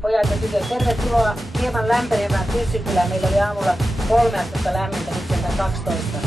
pojat ja tytöt, tervetuloa hieman lämpenevään Tyssykylään. Meillä oli aamulla kolme astetta lämmintä, nyt sieltä 12.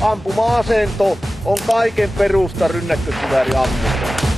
Ampuma-asento on kaiken perusta rynnäkkökivääri ammunta.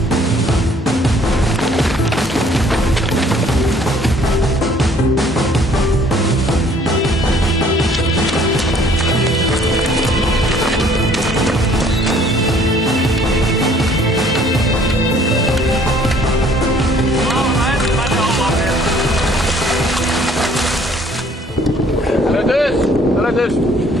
coisas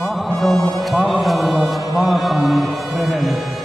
Tahdon palvella maatani rehellisesti.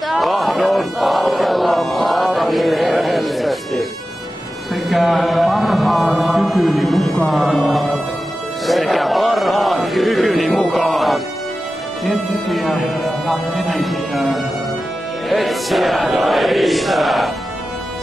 Tahdon palvella maatani rehellisesti sekä parhaan kykyni mukaan sekä parhaan kykyni mukaan etsiä ja edistää etsiä ja edistää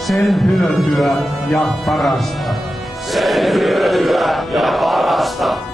sen hyötyä ja parasta. sen hyötyä ja parasta. Talosta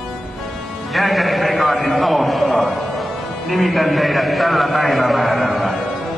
nimitän teidät tällä päivämäärällä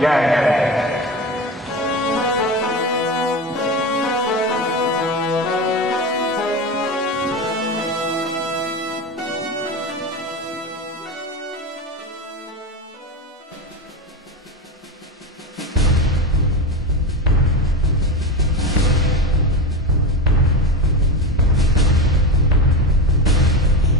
jääkäreiksi.